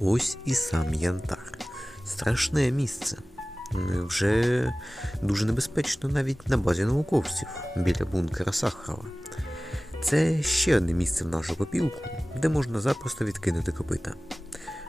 ось і сам Янтар. Страшне місце. Вже дуже небезпечно навіть на базі науковців біля бункера Сахарова. Це ще одне місце в нашу копілку, де можна запросто відкинути копита.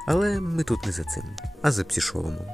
Але ми тут не за цим, а за псішоломом.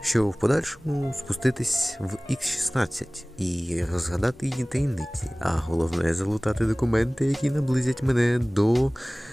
Що в подальшому спуститись в X16 і розгадати її таємниці, а головне залутати документи, які наблизять мене до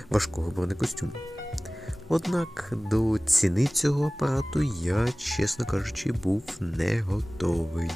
важкого бронекостюму. Однак до ціни цього апарату я, чесно кажучи, був не готовий.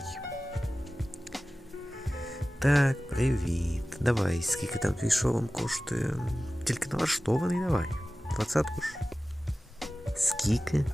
Так, привіт. Давай, скільки там твій шолом коштує? Тільки налаштований давай. Двадцятку ж. Скільки?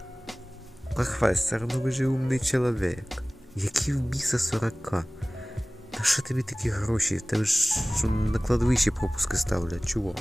Професор, ну ви же умний чоловік. Які в біса 40? Та що тобі такі гроші? Тебе ж на кладовищі пропуски ставлять, чувак.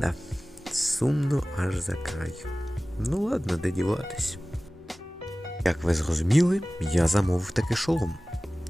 Да, сумно аж за край. Ну ладно, де. Як ви зрозуміли, я замовив такий шолом.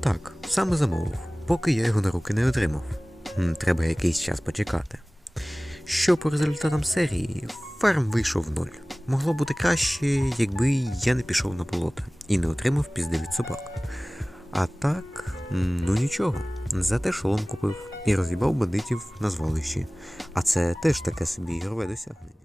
Так, саме замовив, поки я його на руки не отримав. Треба якийсь час почекати. Що по результатам серії, фарм вийшов в ноль. Могло бути краще, якби я не пішов на болото і не отримав пізди від собак. А так, ну нічого. Зате шолом купив і роз'їбав бандитів на звалищі. А це теж таке собі ігрове досягнення.